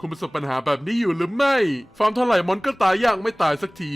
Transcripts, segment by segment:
คุณประสบปัญหาแบบนี้อยู่หรือไม่ ฟาร์มเท่าไหร่มอนก็ตายยากไม่ตายสักที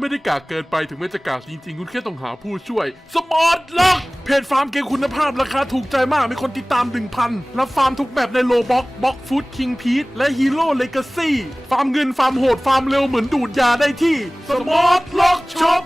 ไม่ได้กากเกินไปถึงแม้จะกากจริง ๆ คุณแค่ต้องหาผู้ช่วยสปอร์ตล็อกเพจฟาร์มเกมคุณภาพราคาถูกใจมากมีคนติดตาม 1,000 รับฟาร์มทุกแบบในโลบ็อกบ็อกฟูดคิงพีทและฮีโร่เลกาซี่ฟาร์มเงินฟาร์มโหดฟาร์มเร็วเหมือนดูดยาได้ที่สปอร์ตล็อกช็อป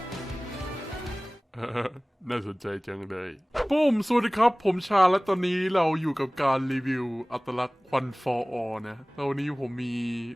น่าสนใจจังเลยปุ้มสวัสดีครับ ผมชาและตอนนี้เราอยู่กับการรีวิวอัตลักษณ์ควันฟอร์อนะแล้ววันนี้ผมมี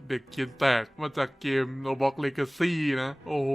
เด็กเขียนแตกมาจากเกม Roblox Legacy นะ โอ้โห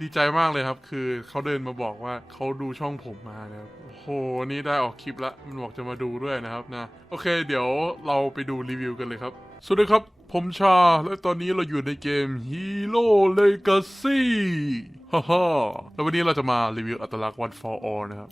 ดีใจมากเลยครับ คือเขาเดินมาบอกว่าเขาดูช่องผมมานะครับโอ้โห นี่ได้ออกคลิปละมันบอกจะมาดูด้วยนะครับนะ โอเค เดี๋ยวเราไปดูรีวิวกันเลยครับ สวัสดีครับ ผมชาและตอนนี้เราอยู่ในเกม Hero Legacy ฮ่าฮ่าแล้ววันนี้เราจะมารีวิวอัตลักษณ์ One for All นะครับ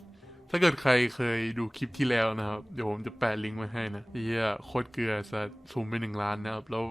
ถ้าเกิดใครเคยดูคลิปที่แล้วนะครับ เดี๋ยวผมจะแปะลิงก์ไว้ให้นะเฮียโคตรเกลือซะซูมไปหนึ่งล้านนะครับ แล้ว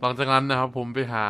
หลังจากนั้นนะครับผมไปหา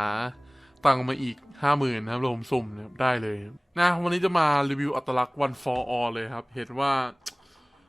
ตังมาอีกห้าหมื่นนะครับแล้วผมสุ่มนะครับได้เลยนะวันนี้จะมารีวิวอัตลักษณ์ One for All เลยครับ เห็นว่า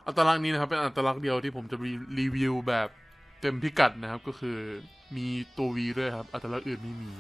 อัตลักษณ์นี้นะครับเป็นอัตลักษณ์เดียวที่ผมจะรีวิวแบบเต็มพิกัดนะครับก็คือ มีตัววีด้วยครับ อัตลักษณ์อื่นไม่มี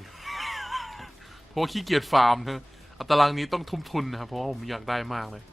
เพราะขี้เกียจฟาร์มนะอัตลักษณ์นี้ต้องทุ่มทุนนะครับเพราะว่าผมอยากได้มากเลย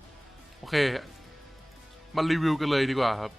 โอเค มารีวิวกันเลยดีกว่าครับ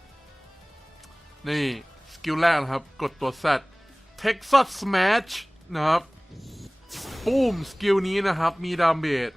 นี่ สกิลแรกนะครับ กดตัว Z Texas Smash นะครับ ปุ้ม สกิลนี้นะครับ มีดาเมจ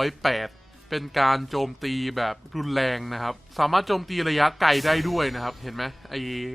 508 เป็นการโจมตีแบบรุนแรงนะครับ สามารถโจมตีระยะไกลได้ด้วยนะครับ เห็นไหมไอ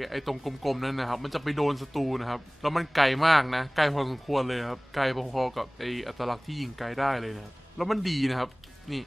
ไอตรงกลมๆนั่นนะครับ มันจะไปโดนศัตรูนะครับ แล้วมันไกลมากนะ ไกลพอสมควรเลยครับ ไกลพอๆกับไออัตลักษณ์ที่ยิงไกลได้เลยนะครับ แล้วมันดีนะครับ นี่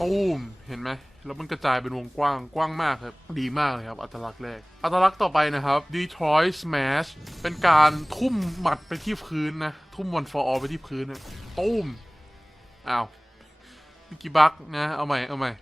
ตูมเห็นไหมแล้วมันกระจายเป็นวงกว้างกว้างมากครับ ดีมากเลยครับ อัตลักษณ์แรก อัตลักษณ์ต่อไปนะครับ Detroit Smash เป็นการทุ่มหมัดไปที่พื้นนะ ทุ่มวันฟอร์อไปที่พื้นนะตูมอ้าว มิกกี้บักนะ เอาใหม่ เอาใหม่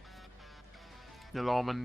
เดี๋ยวรอมัน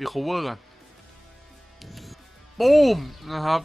recover ก่อนตูมนะครับ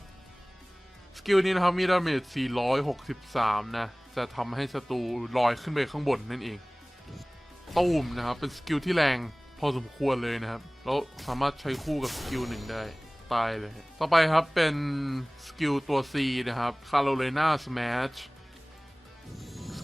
สกิลนี้นะครับ มีดาเมจ 463 นะ จะทำให้ศัตรูลอยขึ้นไปข้างบนนั่นเองตูมนะครับ เป็นสกิลที่แรงพอสมควรเลยนะครับ แล้วสามารถใช้คู่กับสกิลหนึ่งได้ ตายเลย ต่อไปครับเป็นสกิลตัว C นะครับ Carolina Smash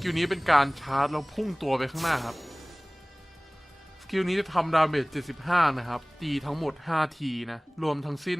กิลนี้เป็นการชาร์จแล้วพุ่งตัวไปข้างหน้าครับ สกิลนี้จะทำดาเมจ 75 นะครับ ตีทั้งหมด 5 ทีนะ รวมทั้งสิ้น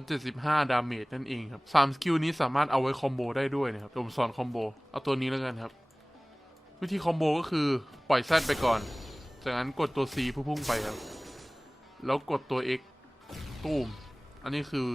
375 ดาเมจนั่นเองครับ 3 สกิลนี้สามารถเอาไว้คอมโบได้ด้วยนะครับผมสอนคอมโบ เอาตัวนี้แล้วกันครับ วิธีคอมโบก็คือปล่อยแซดไปก่อน จากนั้นกดตัว C พุ่งไปครับ แล้วกดตัว X ตูมอันนี้คือ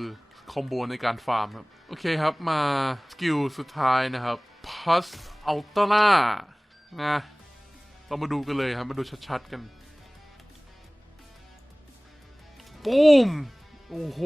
คอมโบในการฟาร์มครับ โอเคครับมาสกิลสุดท้ายนะครับ Plus Ultra นะเรามาดูกันเลยครับมาดูชัดๆกันปุ้มโอ้โห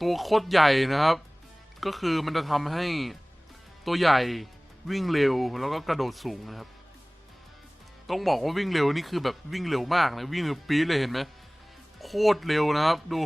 ตัวโคตรใหญ่นะครับ ก็คือมันจะทำให้ตัวใหญ่วิ่งเร็วแล้วก็กระโดดสูงนะครับ ต้องบอกว่าวิ่งเร็วนี่คือแบบวิ่งเร็วมากนะวิ่งเร็วปี๊ดเลยเห็นไหมโคตรเร็วนะครับ ดู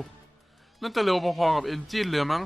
น่าจะเร็วพอๆกับเอนจินเลยมั้ง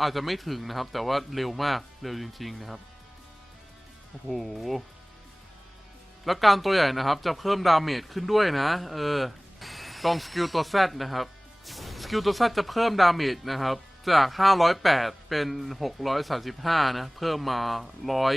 อาจจะไม่ถึงนะครับ แต่ว่าเร็วมากเร็วจริง ๆ นะครับ โอ้โห แล้วการตัวใหญ่นะครับ จะเพิ่มดาเมจขึ้นด้วยนะ เออลองสกิลตัว Z นะครับ สกิลตัว Z จะเพิ่มดาเมจนะครับ จาก 508 เป็น 635 นะ เพิ่มมา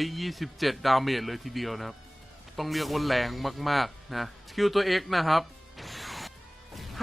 127 ดาเมจเลยทีเดียวนะครับ ต้องเรียกว่าแรงมาก ๆ นะ สกิลตัว X นะครับ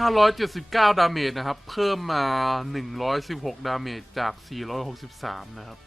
579 ดาเมจนะครับ เพิ่มมา 116 ดาเมจจาก 463 นะครับ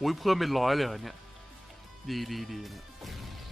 อุ้ยเพิ่มเป็นร้อยเลยเนี่ย ดีดีดีเนี่ย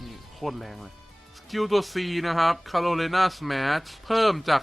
นี่โคตรแรงเลย สกิลตัว C นะครับ Carolina Smash เพิ่มจาก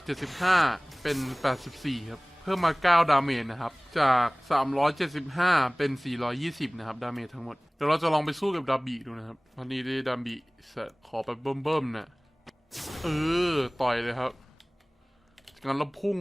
75 เป็น 84 ครับ เพิ่มมา 9 ดาเมจนะครับ จาก 375 เป็น 420 นะครับ ดาเมจทั้งหมด เดี๋ยวเราจะลองไปสู้กับดาบิดูนะครับ วันนี้ได้ดาบิเสร็จขอไปเบิ่มๆนะเออ ต่อยเลยครับ จากนั้นเราพุ่ง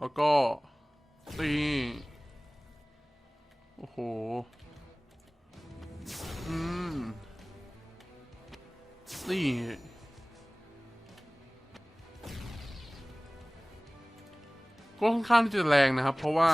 แล้วก็ตีโอ้โห อืมนี่ก็ค่อนข้างที่จะแรงนะครับ เพราะว่า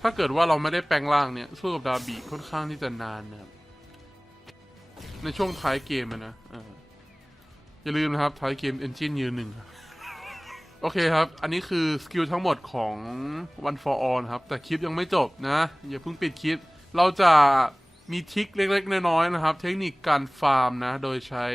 ถ้าเกิดว่าเราไม่ได้แปลงร่างเนี่ยสู้กับดาบีค่อนข้างที่จะนานนะครับ ในช่วงท้ายเกมนะอออย่าลืมนะครับ ท้ายเกมเอนจินยืนหนึ่งครับ โอเคครับ อันนี้คือสกิลทั้งหมดของ One for All นครับ แต่คลิปยังไม่จบนะ อย่าเพิ่งปิดคลิป เราจะมีทริคเล็กๆ น้อยๆ นะครับ เทคนิคการฟาร์มนะ โดยใช้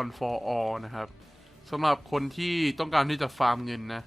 One for All นะครับสำหรับคนที่ต้องการที่จะฟาร์มเงินนะ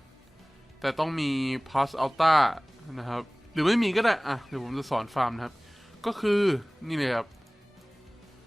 แต่ต้องมี Plus Ultra นะครับ หรือไม่มีก็ได้ อะ เดี๋ยวผมจะสอนฟาร์มนะครับ ก็คือนี่เลยครับ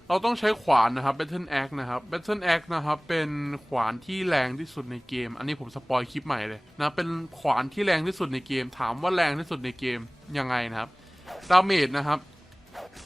เราต้องใช้ขวานนะครับ Battle Axe นะครับ Battle Axe นะครับ เป็นขวานที่แรงที่สุดในเกม อันนี้ผมสปอยคลิปใหม่เลยนะ เป็นขวานที่แรงที่สุดในเกม ถามว่าแรงที่สุดในเกมยังไงนะครับ ดาเมจนะครับ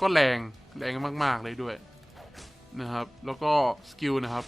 ก็แรง แรงมาก ๆ เลยด้วยนะครับ แล้วก็สกิลนะครับ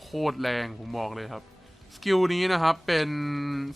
โคตรแรงผมบอกเลยครับ สกิลนี้นะครับเป็น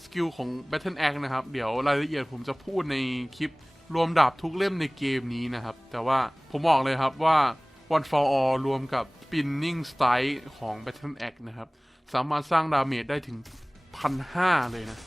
สกิลของ Battle Axe นะครับ เดี๋ยวรายละเอียดผมจะพูดในคลิป รวมดาบทุกเล่มในเกมนี้นะครับ แต่ว่าผมบอกเลยครับว่า One for All รวมกับ Spinning Strike ของ Battle Axe นะครับ สามารถสร้างดาเมจได้ถึงพันห้าเลยนะ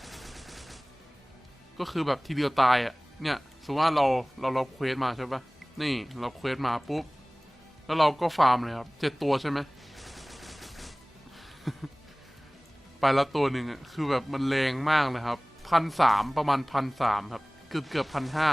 ก็คือแบบทีเดียวตายอะ่ะ เนี่ยสมมติว่าเราเราเราเควสมาใช่ปะนี่เราเควสมาปุ๊บ แล้วเราก็ฟาร์มเลยครับเจ็ดตัวใช่ไหมไปแล้วตัวหนึ่งอะคือแบบมันแรงมากเลยครับพันสามประมาณพันสามครับ เกือบเกือบพันห้า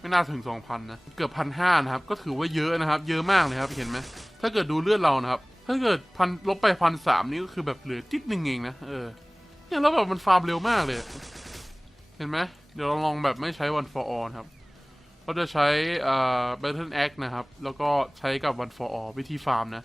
ไม่น่าถึงสองพันนะ เกือบพันห้านะครับ ก็ถือว่าเยอะนะครับ เยอะมากเลยครับ เห็นไหม ถ้าเกิดดูเลือดเรานะครับ ถ้าเกิดพันลบไปพันสามนี่ก็คือแบบเหลือติดหนึ่งเองนะ เออ เนี่ยแล้วแบบมันฟาร์มเร็วมากเลย เห็นไหม เดี๋ยวเราลองแบบไม่ใช้ one for all นครับ เราจะใช้เอ่อ battle axe นะครับ แล้วก็ใช้กับ one for all วิธีฟาร์มนะ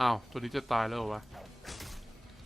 อ้าว ตัวนี้จะตายแล้ววะ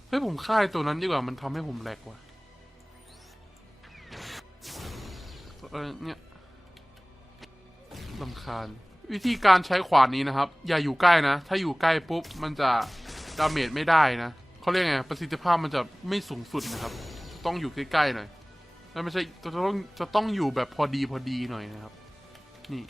เฮ้ยผมฆ่าไอ้ตัวนั้นดีกว่า มันทำให้ผมแหลกว่ะ เออเนี่ยลำคาญ วิธีการใช้ขวานนี้นะครับ อย่าอยู่ใกล้นะ ถ้าอยู่ใกล้ปุ๊บ มันจะดาเมจไม่ได้นะเขาเรียกไง ประสิทธิภาพมันจะไม่สูงสุดนะครับ ต้องอยู่ใกล้ๆหน่อยแล้วไม่ใช่จะต้องจะต้องอยู่แบบพอดีพอดีหน่อยนะครับ นี่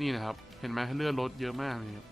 นี่นะครับ เห็นไหมเลือดลดเยอะมากเลยครับ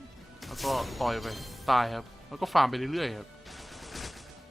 แล้วก็ต่อยไปตายครับ แล้วก็ฟาร์มไปเรื่อยๆครับ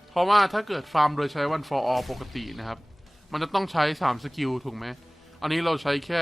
เพราะว่าถ้าเกิดฟาร์มโดยใช้ one for all ปกตินะครับ มันจะต้องใช้ 3 สกิล ถูกไหม อันนี้เราใช้แค่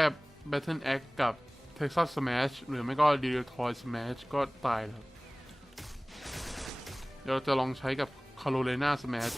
Battle Axe กับ Texas Smash หรือไม่ก็ d e l t o y Smash ก็ตายแล้ว เดี๋ยวเราจะลองใช้กับ Carolina Smash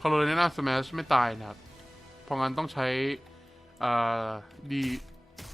Carolina Smash ไม่ตายนะครับ เพราะงั้นต้องใช้อ่า D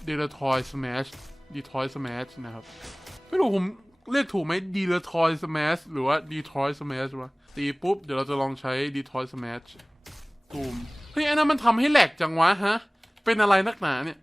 d e l t o y Smash d e t o y Smash นะครับ ไม่รู้ผมเรียกถูกไหม d e l t o y Smash หรือว่า Detroit Smash วะตีปุ๊บ เดี๋ยวเราจะลองใช้ Detroit Smash ตูมเฮ้ยไอันนั้นมันทำให้แหลกจังวะฮะ เป็นอะไรนักหนาเนี่ย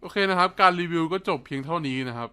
โอเคนะครับ การรีวิวก็จบเพียงเท่านี้นะครับ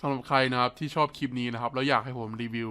สำหรับใครนะครับที่ชอบคลิปนี้นะครับแล้วอยากให้ผมรีวิว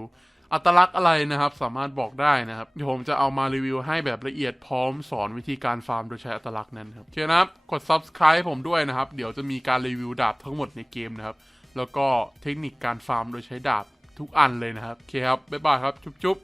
อัตลักษณ์อะไรนะครับ สามารถบอกได้นะครับเดี๋ยวผมจะเอามารีวิวให้แบบละเอียดพร้อมสอนวิธีการฟาร์มโดยใช้อัตลักษณ์นั้นครับโอเคนะครับ กด subscribe ผมด้วยนะครับ เดี๋ยวจะมีการรีวิวดาบทั้งหมดในเกมนะครับ แล้วก็เทคนิคการฟาร์มโดยใช้ดาบทุกอันเลยนะครับโอเคครับบ๊ายบายครับจุ๊บ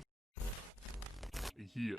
here.